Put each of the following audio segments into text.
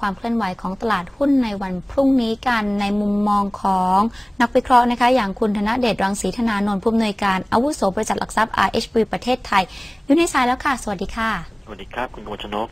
ความเคลื่อนไหวของตลาดหุ้นในวันพรุ่งนี้กันในมุมมองของนักวิเคราะห์นะคะอย่างคุณธนเดชรังสีธนานนท์ผู้อำนวยการอาวุโสบริษัทหลักทรัพย์ RHB ประเทศไทย อยู่ในสายแล้วค่ะ สวัสดีค่ะ สวัสดีครับ คุณกมลชนก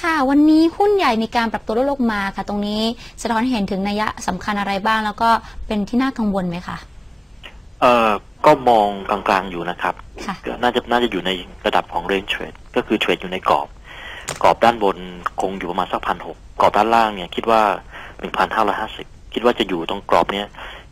ค่ะ วันนี้หุ้นใหญ่มีการปรับตัวลดลงมาค่ะ ตรงนี้สะท้อนให้เห็นถึงนัยสำคัญอะไรบ้าง แล้วก็เป็นที่น่ากังวลไหมคะเอ่อก็มองกลางๆอยู่นะครับค่ะก็น่าจะน่าจะอยู่ในระดับของเรน g ์เทรดก็คือเทรดอยู่ในกรอบ กรอบด้านบนคงอยู่ประมาณสักพันหกกรอบด้านล่างเนี่ยคิดว่าหนึ่งพันห้าร้อยห้าสิบคิดว่าจะอยู่ตรงกรอบเนี้ย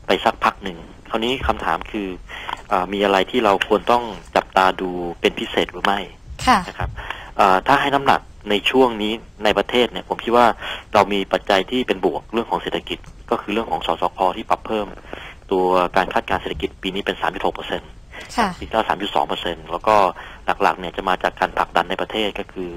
ไปสักพักหนึ่งคราวนี้คำถามคืออามีอะไรที่เราควรต้องจับตาดูเป็นพิเศษหรือไม่ค่ะนะครับเอ่อถ้าให้น้ำหนักในช่วงนี้ในประเทศเนี่ยผมคิดว่าเรามีปัจจัยที่เป็นบวกเรื่องของเศรษฐกิจ ก็คือเรื่องของสสคที่ปรับเพิ่ม ตัวการคาดการณ์เศรษฐกิจปีนี้เป็น 3.6เปอร์เซ็นต์ ค่ะปีที่แล้ว3.2เปอร์เซ็นต์แล้วก็หลักๆเนี่ยจะมาจากการผลักดันในประเทศก็คือ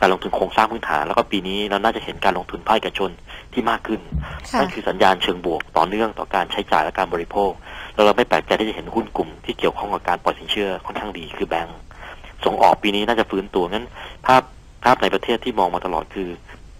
การลงทุนโครงสร้างพื้นฐาน แล้วก็ปีนี้เราน่าจะเห็นการลงทุนภาคเอกชนที่มากขึ้นค่ะนั่นคือสัญญาณเชิงบวกต่อเนื่องต่อการใช้จ่ายและการบริโภค แล้วเราไม่แปลกใจที่จะเห็นหุ้นกลุ่มที่เกี่ยวข้องกับการปล่อยสินเชื่อค่อนข้างดีคือแบงก์ส่งออกปีนี้น่าจะฟื้นตัวงั้น ภาพภาพในประเทศที่มองมาตลอดคือ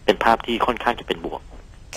เป็นภาพที่ค่อนข้างจะเป็นบวก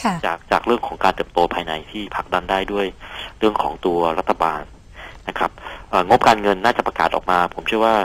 ค่ะจากจากเรื่องของการเติบโตภายในที่ผลักดันได้ด้วย เรื่องของตัวรัฐบาล นะครับเอ่องบการเงินน่าจะประกาศออกมา ผมเชื่อว่า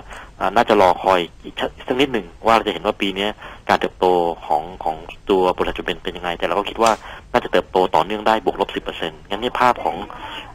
อ่าน่าจะรอคอยอีกสักนิดหนึ่งว่าเราจะเห็นว่าปีนี้การเติบโตของของตัวบริษัทจดทะเบียนเป็นยังไง แต่เราก็คิดว่าน่าจะเติบโตต่อเนื่องได้บวกลบสิบเปอร์เซ็นต์งั้นเนี่ยภาพของ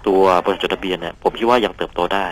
ตัวบริษัทจดทะเบียนเนี่ยผมคิดว่ายังเติบโตได้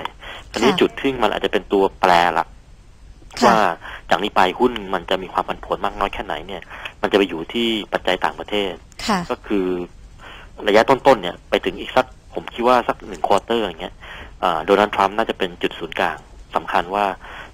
อันนี้ค่ะจุดที่มันอาจจะเป็นตัวแปรหลักค่ะว่าจากนี้ไปหุ้นมันจะมีความผันผวนมากน้อยแค่ไหนเนี่ย มันจะไปอยู่ที่ปัจจัยต่างประเทศค่ะก็คือระยะต้นๆเนี่ยไปถึงอีกสักผมคิดว่าสักหนึ่ง quarter อย่างเงี้ยอ่า โดนัลด์ทรัมป์น่าจะเป็นจุดศูนย์กลางสำคัญว่า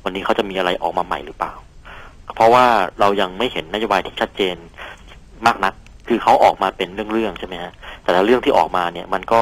วันนี้เขาจะมีอะไรออกมาใหม่หรือเปล่า เพราะว่าเรายังไม่เห็นนโยบายที่ชัดเจนมากนัก คือเขาออกมาเป็นเรื่องๆใช่ไหมฮะ แต่ละเรื่องที่ออกมาเนี่ยมันก็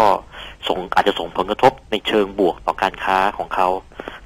ส่งอาจจะส่งผลกระทบในเชิงบวกต่อการค้าของเขา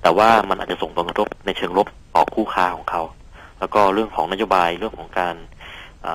แต่ว่ามันอาจจะส่งผลกระทบในเชิงลบต่อคู่ค้าของเขา แล้วก็เรื่องของนโยบายเรื่องของการ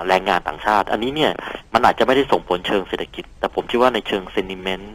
แรงงานต่างชาติ อันนี้เนี่ยมันอาจจะไม่ได้ส่งผลเชิงเศรษฐกิจ แต่ผมคิดว่าในเชิงเซนิเมนต์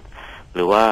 หรือว่า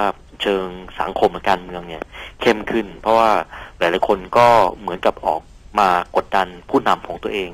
เชิงสังคมและการเมืองเนี่ย เข้มขึ้น เพราะว่าหลายๆคนก็เหมือนกับออกมากดดันผู้นำของตัวเอง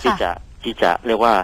ที่จะที่จะเรียกว่า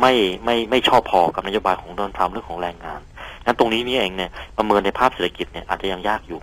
ไม่ไม่ไม่ชอบพอกับนโยบายของโดนัลด์ทรัมป์เรื่องของแรงงานงั้นตรงนี้นี่เองเนี่ยประเมินในภาพเศรษฐกิจเนี่ยอาจจะยังยากอยู่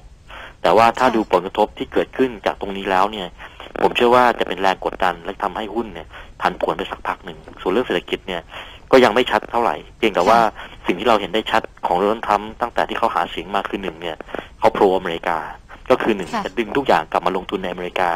แต่ว่าถ้าค่ะดูผลกระทบที่เกิดขึ้นจากตรงนี้แล้วเนี่ย ผมเชื่อว่าจะเป็นแรงกดดันและทำให้หุ้นเนี่ยผันผวนไปสักพักหนึ่งส่วนเรื่องเศรษฐกิจเนี่ย ก็ยังไม่ชัดเท่าไหร่ เพียงแต่ว่าสิ่งที่เราเห็นได้ชัดของโดนัลด์ทรัมป์ตั้งแต่ที่เขาหาเสียงมาคือหนึ่งเนี่ยเขาโปรอเมริกา ก็คือหนึ่งค่ะจะดึงทุกอย่างกลับมาลงทุนในอเมริกา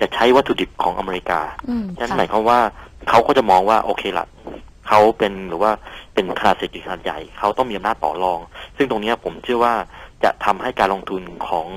จะใช้วัตถุดิบของอเมริกาอืมนั่นค่ะหมายความว่าเขาก็จะมองว่าโอเคละเขาเป็นหรือว่าเป็นขนาดเศรษฐกิจขนาดใหญ่เขาต้องมีอำนาจต่อรอง ซึ่งตรงเนี้ยผมเชื่อว่าจะทำให้การลงทุนของ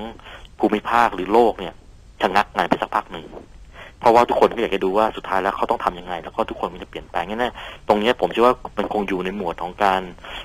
ภูมิภาคหรือโลกเนี่ยชะงักงานไปสักพักหนึ่งเพ ราะว่าทุกคนก็อยากจะดูว่าสุดท้ายแล้วเขาต้องทำยังไง แล้วก็ทุกคนมันจะเปลี่ยนแปลงงั้นนะตรงเนี้ยผมเชื่อว่ามันคงอยู่ในหมวดของการ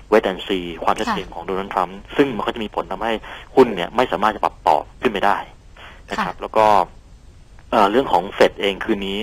เวทแอนซีความชัดเจนของโดนัลด์ทรัมป์ซึ่งมันก็จะมีผลทำให้หุ้นเนี่ยไม่สามารถจะปรับต่อขึ้นไปได้นะครับ แล้วก็เอ่อเรื่องของเฟดเองคืนนี้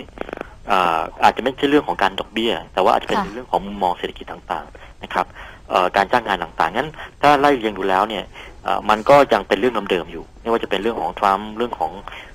อ่าอาจจะไม่ใช่เรื่องของการดอกเบี้ย แต่ว่าอาจจะเป็นค่ะเรื่องของมุมมองเศรษฐกิจต่างๆนะครับเอ่อ การจ้างงานต่างๆ งั้น ถ้าไล่เรียงดูแล้วเนี่ยเอ่อมันก็ยังเป็นเรื่องเดิมๆอยู่ ไม่ว่าจะเป็นเรื่องของทรัมป์เรื่องของ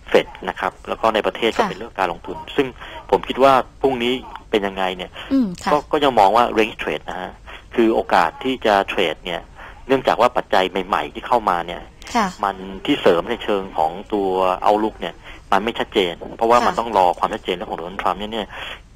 เฟดนะครับ แล้วก็ในประเทศก็ค่ะเป็นเรื่องการลงทุน ซึ่งผมคิดว่าพรุ่งนี้เป็นยังไงเนี่ยอืมค่ะก็ก็ยังมองว่า range trade นะฮะคือโอกาสที่จะเทรดเนี่ยเนื่องจากว่าปัจจัยใหม่ ๆ ที่เข้ามาเนี่ยค่ะมันที่เสริมในเชิงของตัวเอาลุกเนี่ยมันไม่ชัดเจน เพราะว่าค่ะมันต้องรอความชัดเจนเรื่องของโดนัลด์ทรัมป์เนี่ยเนี่ย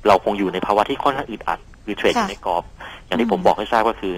เราคงอยู่ในภาวะที่ค่อนข้างอึดอัดคือเทรดอยู่ค่ะในกรอบ อย่างที่ผมบอกให้ทราบก็คือ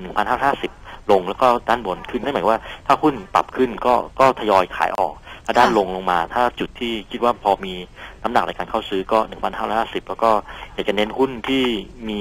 1,550 ลงแล้วก็ด้านบนขึ้นนั่นหมายว่า ถ้าหุ้นปรับขึ้นก็ก็ทยอยขายออกถ้าด้านลงลงมา ถ้าจุดที่คิดว่าพอมีน้ำหนักในการเข้าซื้อก็ 1,550 แล้วก็อยากจะเน้นหุ้นที่มี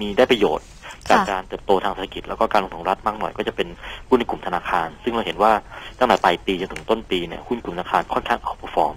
มีได้ประโยชน์จากการเติบโตทางเศรษฐกิจแล้วก็การลงทุนรัฐมากหน่อยก็จะเป็นหุ้นในกลุ่มธนาคาร ซึ่งเราเห็นว่าตั้งแต่ปลายปีจนถึงต้นปีเนี่ยหุ้นกลุ่มธนาคารค่อนข้างออกฟอร์ม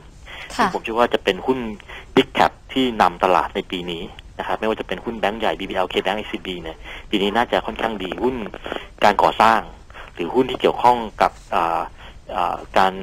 ซึ่งผมเชื่อว่าจะเป็นหุ้น Big Cap ที่นำตลาดในปีนี้ นะครับไม่ว่าจะเป็นหุ้นแบงก์ใหญ่ BBL K Bank ECB เนี่ยปีนี้น่าจะค่อนข้างดีหุ้นการก่อสร้าง หรือหุ้นที่เกี่ยวข้องกับอ่าอ่าการ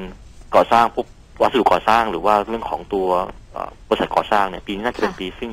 ก่อสร้างพวกวัสดุก่อสร้างหรือว่าเรื่องของตัวอ่าบริษัทก่อสร้างเนี่ยปีนี้น่าจะเป็นค่ะปีซึ่ง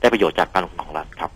ได้ประโยชน์จากการลงทุนของรัฐครับ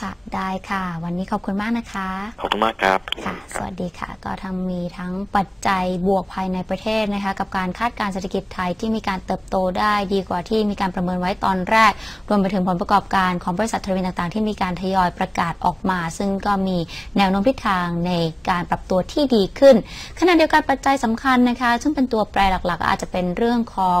ค่ะ ได้ค่ะ วันนี้ขอบคุณมากนะคะ ขอบคุณมากครับค่ะคสรับวัสดีค่ะ ก็ทั้งมีทั้งปัจจัยบวกภายในประเทศนะคะ กับการคาดการณ์เศรษฐกิจไทยที่มีการเติบโตได้ดีกว่าที่มีการประเมินไว้ตอนแรก รวมไปถึงผลประกอบการของบริษัททรวินต่างๆ ที่มีการทยอยประกาศออกมา ซึ่งก็มีแนวโน้มทิศทางในการปรับตัวที่ดีขึ้น ขณะเดียวกันปัจจัยสำคัญนะคะ ซึ่งเป็นตัวแปรหลักๆ อาจจะเป็นเรื่องของ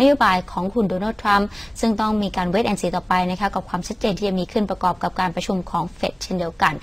นโยบายของคุณโดนัลด์ทรัมป์ซึ่งต้องมีการเวทแอนซีต่อไปนะคะกับความชัดเจนที่จะมีขึ้นประกอบกับการประชุมของเฟดเช่นเดียวกัน